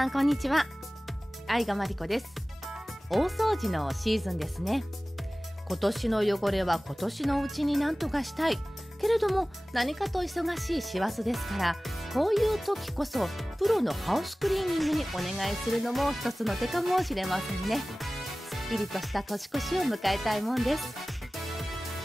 さんこんにちは。愛賀まりこです。大掃除のシーズンですね。今年の汚れは今年のうちに何とかしたい。けれども何かと忙しい師走ですからこういう時こそプロのハウスクリーニングにお願いするのも一つの手かもしれませんね。すっきりとした年越しを迎えたいもんです。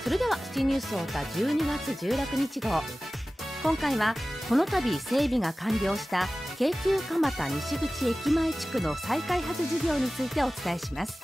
それではシティニュースオータ12月16日号。今回はこの度整備が完了した京急蒲田西口駅前地区の再開発事業についてお伝えします。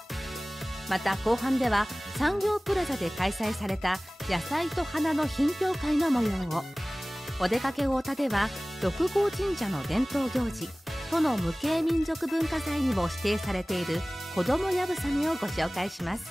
また後半では産業プラザで開催された野菜と花の品評会の模様を。お出かけ太田では六郷神社の伝統行事都の無形民族文化財にも指定されている子どもやぶさめをご紹介します。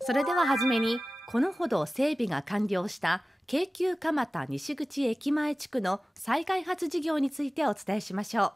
それでははじめにこのほど整備が完了した京急蒲田西口駅前地区の再開発事業についてお伝えしましょう。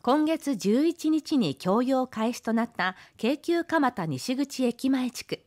今月11日に供用開始となった京急蒲田西口駅前地区。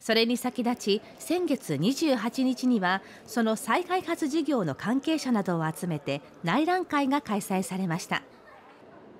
それに先立ち先月28日にはその再開発事業の関係者などを集めて内覧会が開催されました。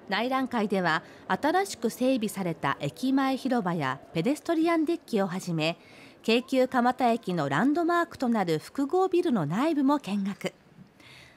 内覧会では新しく整備された駅前広場やペデストリアンデッキをはじめ京急蒲田駅のランドマークとなる複合ビルの内部も見学。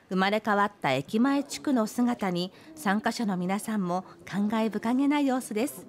生まれ変わった駅前地区の姿に参加者の皆さんも感慨深げな様子です。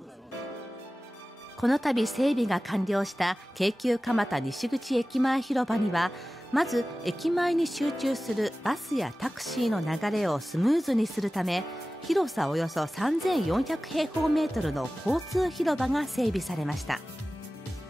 この度整備が完了した京急蒲田西口駅前広場にはまず駅前に集中するバスやタクシーの流れをスムーズにするため広さおよそ3400平方メートルの交通広場が整備されました。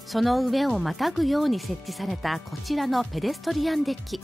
その上をまたぐように設置されたこちらのペデストリアンデッキ。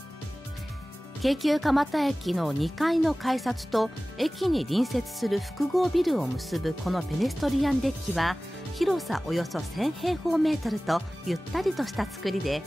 京急蒲田駅の2階の改札と駅に隣接する複合ビルを結ぶこのペデストリアンデッキは広さおよそ1000平方メートルとゆったりとした作りで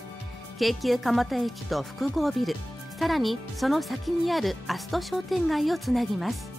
京急蒲田駅と複合ビルさらにその先にあるアスト商店街をつなぎます。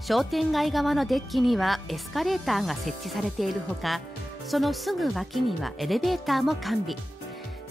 商店街側のデッキにはエスカレーターが設置されているほかそのすぐ脇にはエレベーターも完備。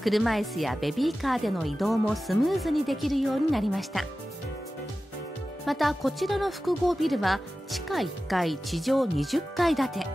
車椅子やベビーカーでの移動もスムーズにできるようになりました。またこちらの複合ビルは地下1階地上20階建て。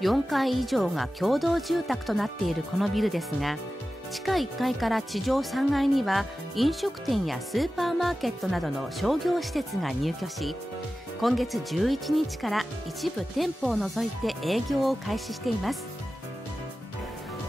4階以上が共同住宅となっているこのビルですが地下1階から地上3階には飲食店やスーパーマーケットなどの商業施設が入居し今月11日から一部店舗を除いて営業を開始しています。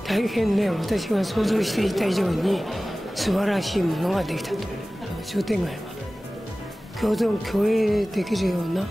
大変ね私が想像していた以上に素晴らしいものができたと。商店街は。共存共栄できるような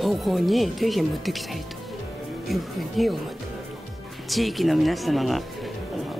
方向にぜひ持っていきたいと。いうふうに思って。地域の皆様が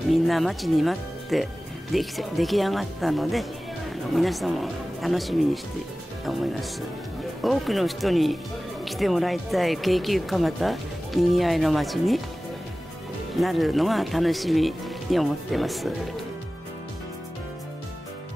みんな待ちに待ってでき出来上がったので皆様も楽しみにしてと思います。多くの人に来てもらいたい京急蒲田にぎわいの街になるのが楽しみに思ってます。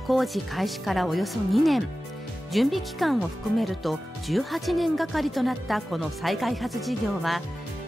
工事開始からおよそ2年。準備期間を含めると18年がかりとなったこの再開発事業は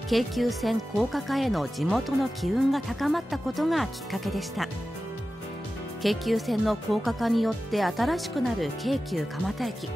京急線高架化への地元の機運が高まったことがきっかけでした。京急線の高架化によって新しくなる京急蒲田駅。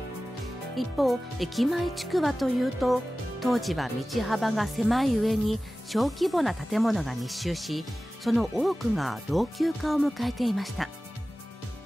一方駅前地区はというと当時は道幅が狭い上に小規模な建物が密集しその多くが老朽化を迎えていました。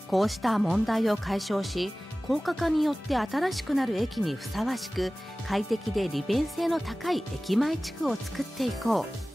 こうした問題を解消し高架化によって新しくなる駅にふさわしく快適で利便性の高い駅前地区を作っていこう。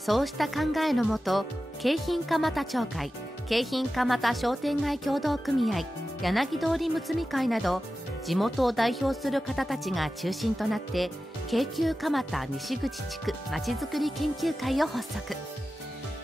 そうした考えのもと京浜蒲田町会京浜蒲田商店街協同組合柳通りむつみ会など地元を代表する方たちが中心となって京急蒲田西口地区まちづくり研究会を発足。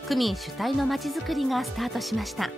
区民主体のまちづくりがスタートしました。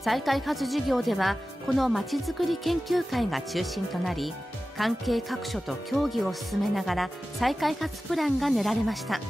再開発事業ではこのまちづくり研究会が中心となり関係各所と協議を進めながら再開発プランが練られました。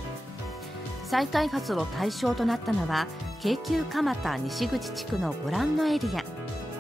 再開発の対象となったのは京急蒲田西口地区のご覧のエリア。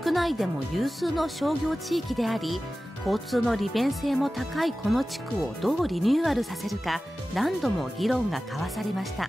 区内でも有数の商業地域であり交通の利便性も高いこの地区をどうリニューアルさせるか何度も議論が交わされました。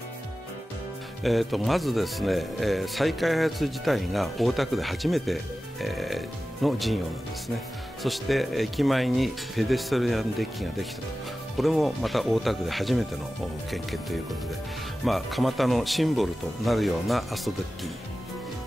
えーと、まずですね、えー、再開発自体が大田区で初めて、えー、の事業なんですね。そして駅前にペデストリアンデッキができたと。これもまた大田区で初めての経験ということで、まあ、蒲田のシンボルとなるようなアストデッキに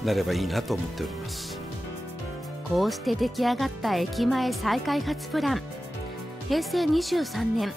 なればいいなと思っております。こうして出来上がった駅前再開発プラン。平成23年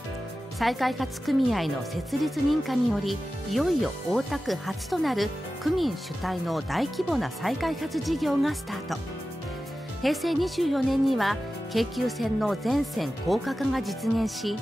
再開発組合の設立認可によりいよいよ大田区初となる区民主体の大規模な再開発事業がスタート。平成24年には京急線の全線高架化が実現し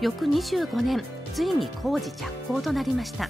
翌25年ついに工事着工となりました。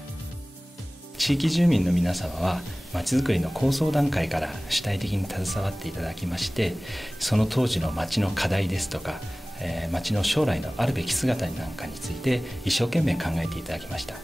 地域住民の皆様はまちづくりの構想段階から主体的に携わっていただきましてその当時の町の課題ですとかえ、町の将来のあるべき姿なんかについて一生懸命考えていただきました。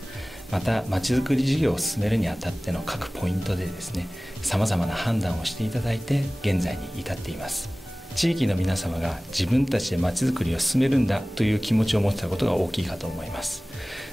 またまちづくり事業を進めるにあたっての各ポイントでですねさまざまな判断をしていただいて現在に至っています。地域の皆様が自分たちでまちづくりを進めるんだという気持ちを持ってたことが大きいかと思います。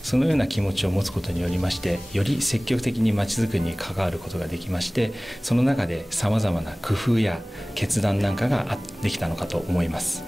そのような気持ちを持つことによりましてより積極的にまちづくりに関わることができましてその中でさまざまな工夫や決断なんかができたのかと思います。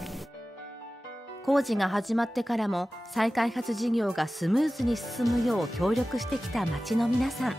工事が始まってからも再開発事業がスムーズに進むよう協力してきた町の皆さん。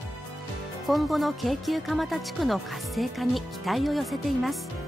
今後の京急蒲田地区の活性化に期待を寄せています。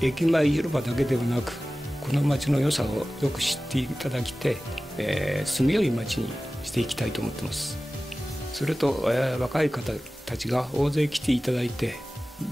駅前広場だけではなくこの町の良さをよく知っていただきて、えー、住みよい町にしていきたいと思ってます。それと、えー、若い方たちが大勢来ていただいて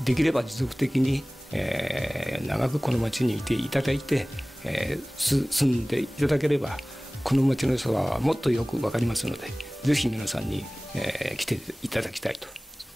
できれば持続的に、えー、長くこの町にいていただいてえー、住んでいただければこの町の良さはもっとよく分かりますのでぜひ皆さんに、えー、来ていただきたいと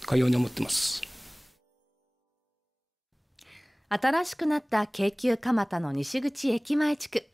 かように思ってます。新しくなった京急蒲田の西口駅前地区。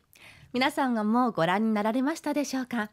皆さんはもうご覧になられましたでしょうか？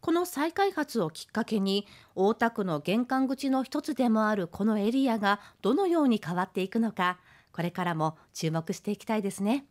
この再開発をきっかけに大田区の玄関口の一つでもあるこのエリアがどのように変わっていくのかこれからも注目していきたいですね。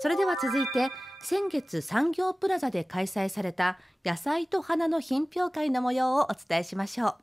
それでは続いて先月産業プラザで開催された野菜と花の品評会の模様をお伝えしましょう。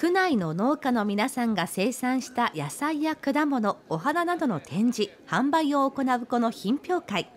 区内の農家の皆さんが生産した野菜や果物お花などの展示販売を行うこの品評会。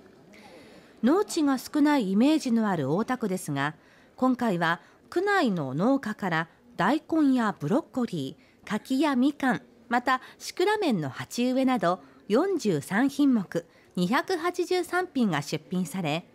農地が少ないイメージのある大田区ですが今回は区内の農家から大根やブロッコリー柿やみかんまたシクラメンの鉢植えなど43品目283品が出品され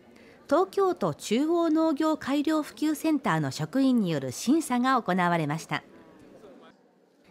東京都中央農業改良普及センターの職員による審査が行われました。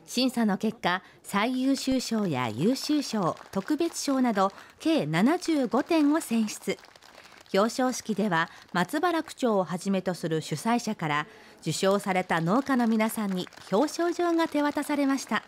審査の結果最優秀賞や優秀賞特別賞など計75点を選出。表彰式では松原区長をはじめとする主催者から受賞された農家の皆さんに表彰状が手渡されました。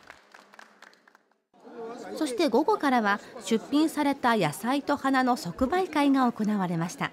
そして午後からは出品された野菜と花の即売会が行われました。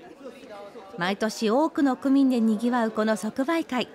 毎年多くの区民でにぎわうこの即売会。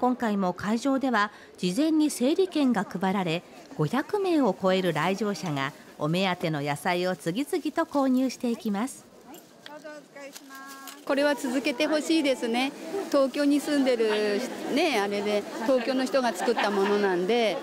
今回も会場では事前に整理券が配られ500名を超える来場者がお目当ての野菜を次々と購入していきます。これは続けてほしいですね。東京に住んでるねあれで東京の人が作ったものなんで。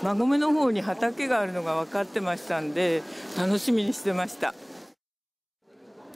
馬込の方に畑があるのが分かってましたんで楽しみにしてました。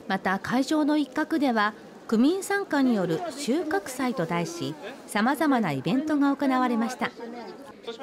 また会場の一角では区民参加による収穫祭と題しさまざまなイベントが行われました。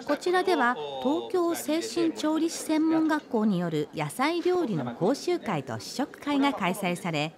こちらでは東京精神調理師専門学校による野菜料理の講習会と試食会が開催され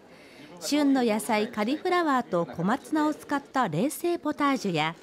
旬の野菜カリフラワーと小松菜を使った冷製ポタージュや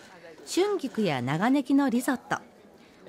春菊や長ネギのリゾット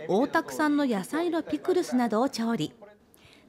大田区産の野菜のピクルスなどを調理。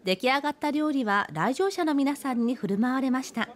出来上がった料理は来場者の皆さんに振る舞われました。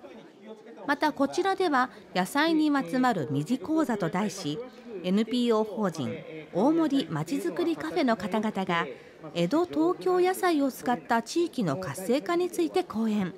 またこちらでは野菜にまつわる二次講座と題し NPO 法人大森まちづくりカフェの方々が江戸東京野菜を使った地域の活性化について講演。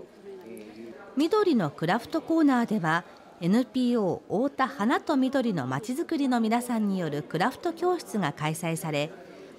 緑のクラフトコーナーでは NPO 太田花と緑のまちづくりの皆さんによるクラフト教室が開催され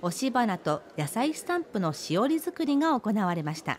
押し花と野菜スタンプのしおり作りが行われました。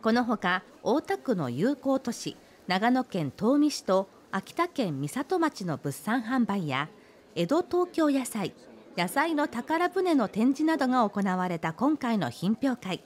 このほか大田区の友好都市長野県東御市と秋田県三郷町の物産販売や江戸東京野菜野菜の宝船の展示などが行われた今回の品評会。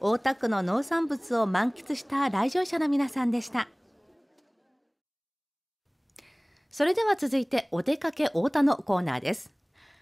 大田区の農産物を満喫した来場者の皆さんでした。それでは続いてお出かけ太田のコーナーです。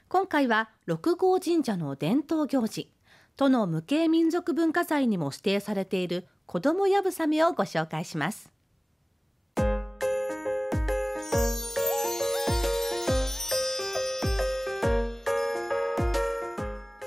今回は六郷神社の伝統行事都の無形民族文化財にも指定されている子どもやぶさめをご紹介します。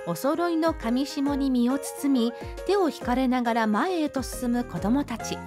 お揃いの紙紐に身を包み手を引かれながら前へと進む子どもたち。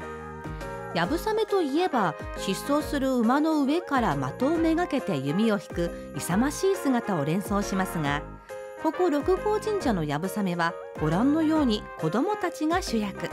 やぶさめといえば疾走する馬の上から的をめがけて弓を引く勇ましい姿を連想しますがここ六郷神社のやぶさめはご覧のように子どもたちが主役。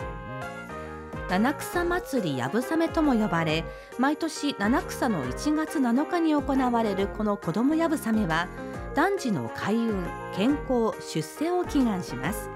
七草祭りやぶさめとも呼ばれ毎年七草の1月7日に行われるこの子どもやぶさめは男児の開運健康出世を祈願します。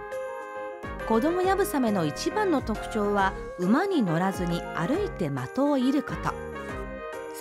子供やぶさめの一番の特徴は馬に乗らずに歩いて的を射ること。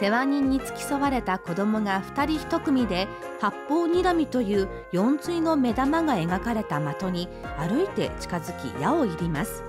世話人に付き添われた子供が2人1組で八方睨みという四対の目玉が描かれた的に歩いて近づき矢を入ります。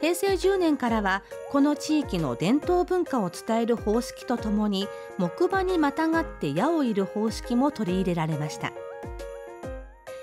平成10年からはこの地域の伝統文化を伝える方式とともに木馬にまたがって矢を射る方式も取り入れられました。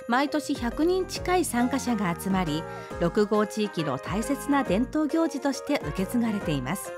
毎年100人近い参加者が集まり六郷地域の大切な伝統行事として受け継がれています。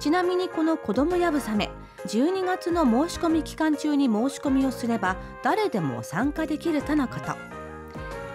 ちなみにこの子どもやぶさめ12月の申し込み期間中に申し込みをすれば誰でも参加できるとのこと。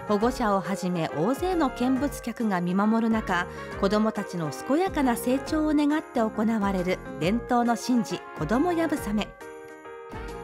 保護者をはじめ大勢の見物客が見守る中子どもたちの健やかな成長を願って行われる伝統の神事子どもやぶさめ。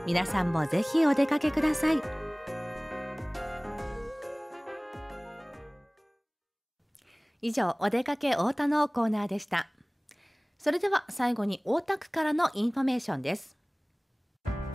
皆さんもぜひお出かけください。以上お出かけ大田のコーナーでした。それでは最後に大田区からのインフォメーションです。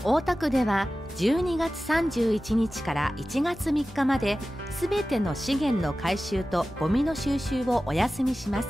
大田区では12月31日から1月3日まですべての資源の回収とゴミの収集をお休みします。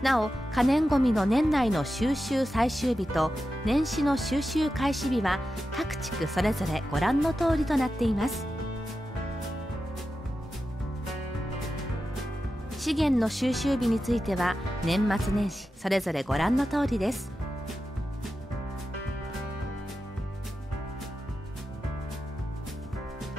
なお可燃ごみの年内の収集最終日と年始の収集開始日は各地区それぞれご覧の通りとなっています。資源の収集日については年末年始それぞれご覧の通りです。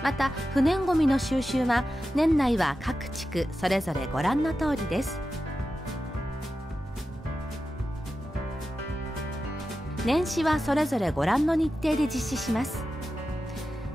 また不燃ごみの収集は年内は各地区それぞれご覧の通りです。年始はそれぞれご覧の日程で実施します。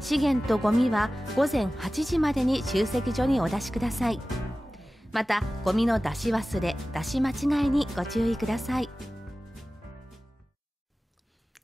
資源とゴミは午前8時までに集積所にお出しください。またゴミの出し忘れ出し間違いにご注意ください。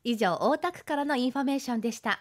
以上大田区からのインフォメーションでした。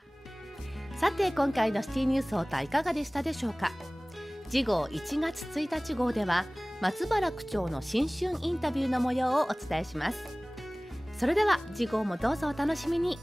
さて今回のシティニュースおおたいかがでしたでしょうか。次号1月1日号では松原区長の新春インタビューの模様をお伝えします。それでは次号もどうぞお楽しみに。